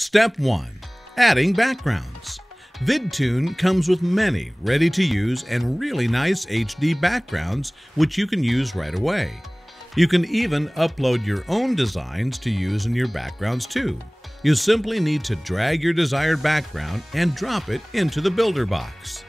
Step 1. Adding backgrounds. VidToon comes with many ready-to-use and really nice HD backgrounds which you can use right away. You can even upload your own designs to use in your backgrounds too. You simply need to drag your desired background and drop it into the Builder box.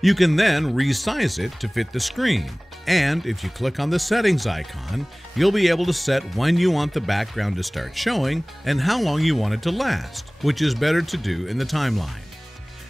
You can then resize it to fit the screen, and if you click on the settings icon, you'll be able to set when you want the background to start showing and how long you want it to last, which is better to do in the timeline.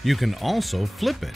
You can also flip it.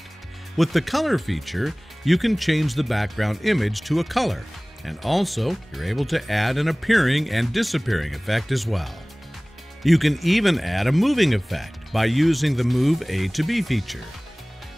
With the color feature, you can change the background image to a color, and also you're able to add an appearing and disappearing effect as well. You can even add a moving effect by using the Move A to B feature.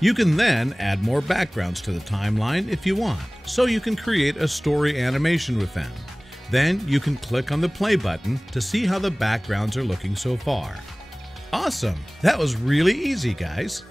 You can then add more backgrounds to the timeline if you want, so you can create a story animation with them. Then you can click on the play button to see how the backgrounds are looking so far. Awesome! That was really easy, guys.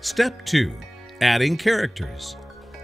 Step 2. Adding characters.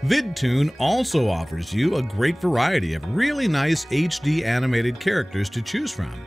VidToon also offers you a great variety of really nice HD animated characters to choose from.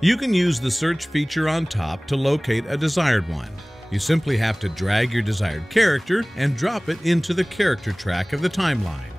You can use the search feature on top to locate a desired one. You simply have to drag your desired character and drop it into the character track of the timeline.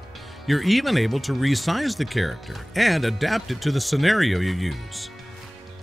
You're even able to resize the character and adapt it to the scenario you use.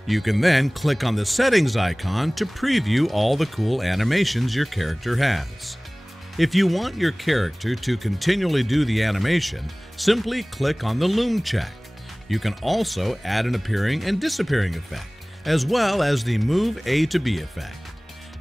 You can then click on the settings icon to preview all the cool animations your character has. If you want your character to continually do the animation, simply click on the loom check. You can also add an appearing and disappearing effect, as well as the Move A to B effect.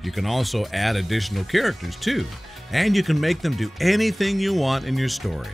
You can also add additional characters too, and you can make them do anything you want in your story.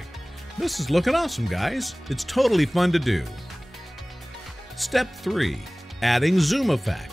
This is looking awesome, guys. It's totally fun to do. Step 3. Adding Zoom Effect.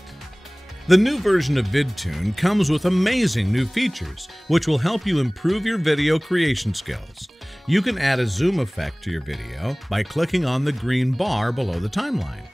The new version of VidToon comes with amazing new features, which will help you improve your video creation skills. You can add a zoom effect to your video by clicking on the green bar below the timeline.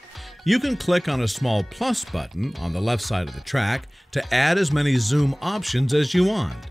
You can click on a small plus button on the left side of the track to add as many zoom options as you want.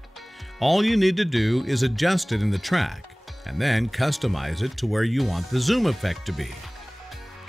All you need to do is adjust it in the track, and then customize it to where you want the zoom effect to be.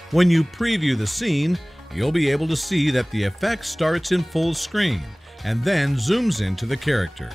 When you preview the scene, you'll be able to see that the effect starts in full screen and then zooms into the character.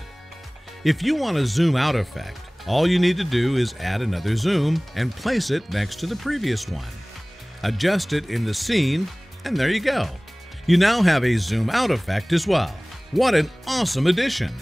If you want a zoom out effect, all you need to do is add another zoom and place it next to the previous one. Adjust it in the scene, and there you go. You now have a zoom out effect as well. What an awesome addition!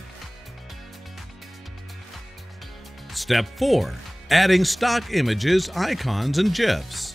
Step 4. Adding stock images, icons, and GIFs.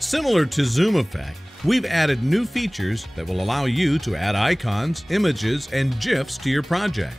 Similar to Zoom Effect, we've added new features that will allow you to add icons, images, and GIFs to your project.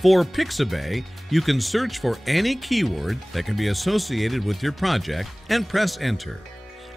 For Pixabay, you can search for any keyword that can be associated with your project and press enter.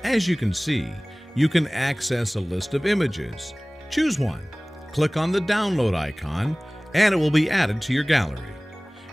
As you can see, you can access a list of images. Choose one, click on the download icon, and it will be added to your gallery.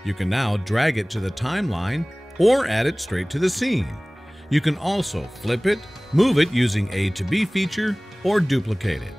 You can now drag it to the timeline or add it straight to the scene. You can also flip it, move it using A to B feature, or duplicate it.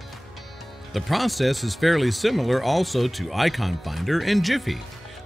The process is fairly similar also to Iconfinder and Giphy.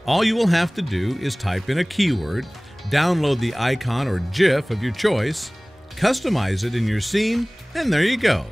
All you will have to do is type in a keyword, download the icon or GIF of your choice, customize it in your scene, and there you go.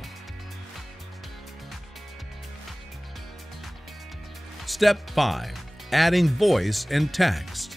Step 5. Adding voice and text.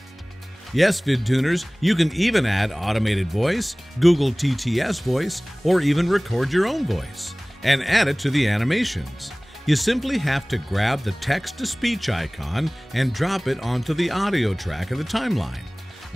Yes, VidTooners, you can even add automated voice, Google TTS voice, or even record your own voice and add it to the animations. You simply have to grab the text to speech icon and drop it onto the audio track of the timeline.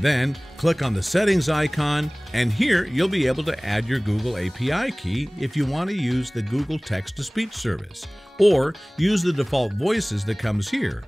Then click on the settings icon, and here you'll be able to add your Google API key if you want to use the Google text to speech service, or use the default voices that comes here.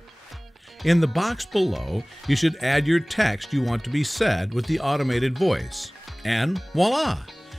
In the box below, you should add your text you want to be said with the automated voice. And voila!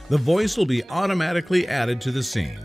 The voice will be automatically added to the scene.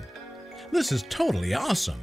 This is totally awesome!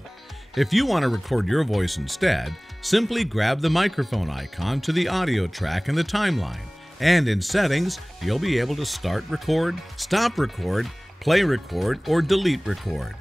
If you want to record your voice instead, simply grab the microphone icon to the audio track in the timeline, and in Settings, you'll be able to start record, stop record, play record, or delete record.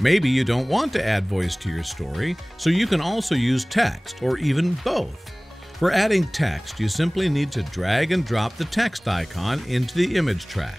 Maybe you don't want to add voice to your story, so you can also use text or even both. For adding text, you simply need to drag and drop the text icon into the image track.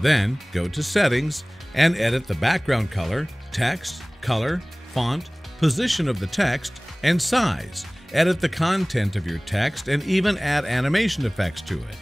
Then go to Settings and edit the background color text, color, font, position of the text, and size, edit the content of your text, and even add animation effects to it.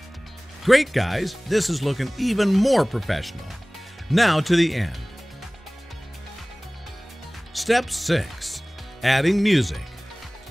Great, guys! This is looking even more professional. Now to the end. Step 6. Adding music.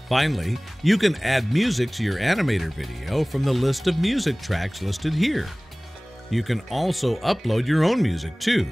Finally, you can add music to your animator video from the list of music tracks listed here. You can also upload your own music too.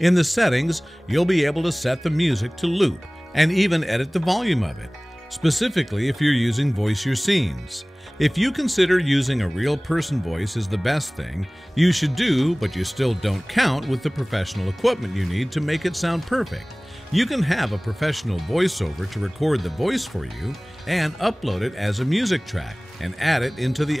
In the settings, you'll be able to set the music to loop and even edit the volume of it, specifically if you're using Voice Your Scenes. If you consider using a real person voice is the best thing, you should do, but you still don't count with the professional equipment you need to make it sound perfect. You can have a professional voiceover to record the voice for you and upload it as a music track and add it into the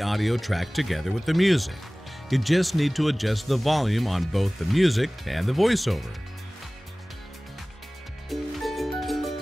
audio track together with the music. You just need to adjust the volume on both the music and the voiceover.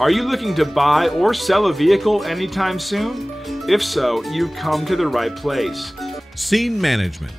Are you looking to buy or sell a vehicle anytime soon? If so, you've come to the right place. Scene Management.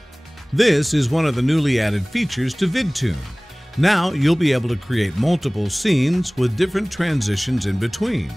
This is one of the newly added features to VidToon. Now you'll be able to create multiple scenes with different transitions in between.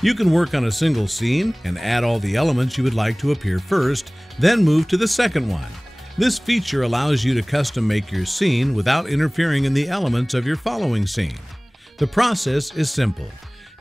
You can work on a single scene and add all the elements you would like to appear first, then move to the second one. This feature allows you to custom make your scene without interfering in the elements of your following scene. The process is simple.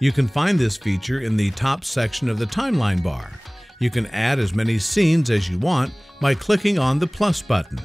You can find this feature in the top section of the timeline bar. You can add as many scenes as you want by clicking on the plus button.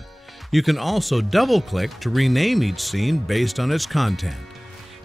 You can also double click to rename each scene based on its content.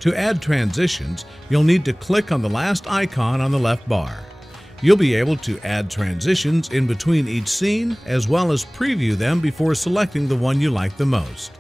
To add transitions, you'll need to click on the last icon on the left bar. You'll be able to add transitions in between each scene as well as preview them before selecting the one you like the most.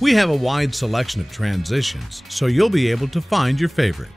We have a wide selection of transitions, so you'll be able to find your favorite.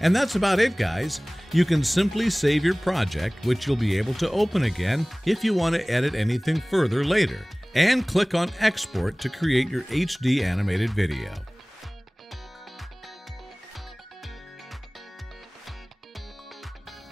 And that's about it, guys. You can simply save your project, which you'll be able to open again if you want to edit anything further later, and click on Export to create your HD animated video.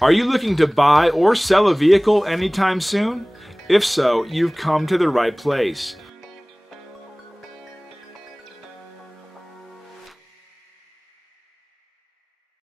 Are you looking to buy or sell a vehicle anytime soon? If so, you've come to the right place.